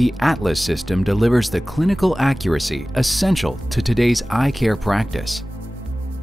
The Atlas system delivers the clinical accuracy essential to today's eye care practice.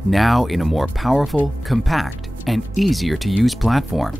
Now in a more powerful, compact, and easier to use platform.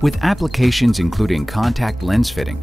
With applications including contact lens fitting,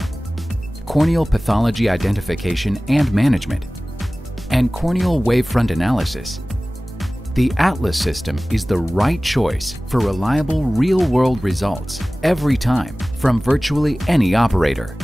corneal pathology identification and management, and corneal wavefront analysis, the Atlas system is the right choice for reliable real-world results every time from virtually any operator.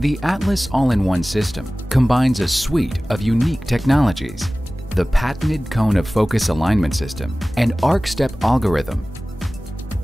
The Atlas all-in-one system combines a suite of unique technologies, the patented cone of focus alignment system and arc step algorithm,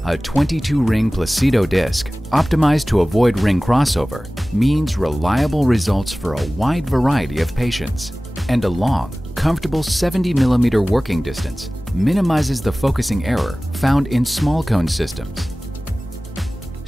a 22-ring Placido disc optimized to avoid ring crossover means reliable results for a wide variety of patients, and a long, comfortable 70mm working distance minimizes the focusing error found in small cone systems.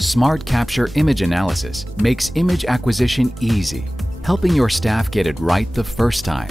Smart Capture Image Analysis makes image acquisition easy, helping your staff get it right the first time.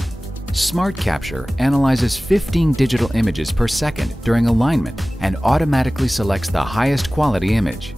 Smart Capture analyzes 15 digital images per second during alignment and automatically selects the highest quality image.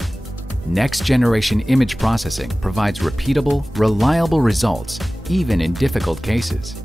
Next generation image processing provides repeatable, reliable results, even in difficult cases.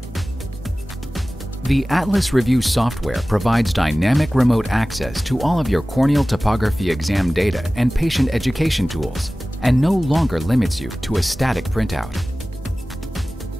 The Atlas Review software provides dynamic remote access to all of your corneal topography exam data and patient education tools, and no longer limits you to a static printout.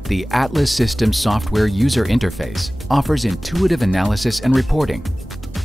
The Atlas System software user interface offers intuitive analysis and reporting.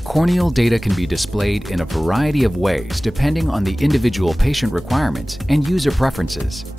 Corneal data can be displayed in a variety of ways depending on the individual patient requirements and user preferences.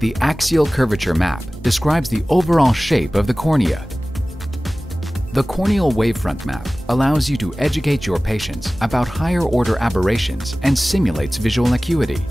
The axial curvature map describes the overall shape of the cornea the corneal wavefront map allows you to educate your patients about higher order aberrations and simulates visual acuity.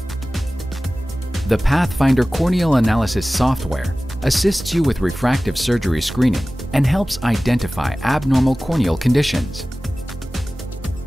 The Pathfinder corneal analysis software assists you with refractive surgery screening and helps identify abnormal corneal conditions.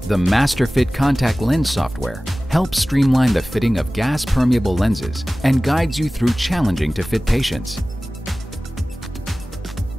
The MasterFit contact lens software helps streamline the fitting of gas-permeable lenses and guides you through challenging to fit patients.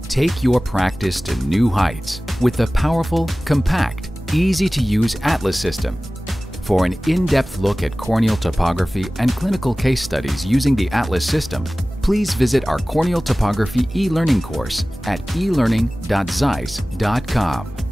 Take your practice to new heights with the powerful, compact, easy-to-use Atlas system. For an in-depth look at corneal topography and clinical case studies using the Atlas system, please visit our corneal topography e-learning course at elearning.zeiss.com.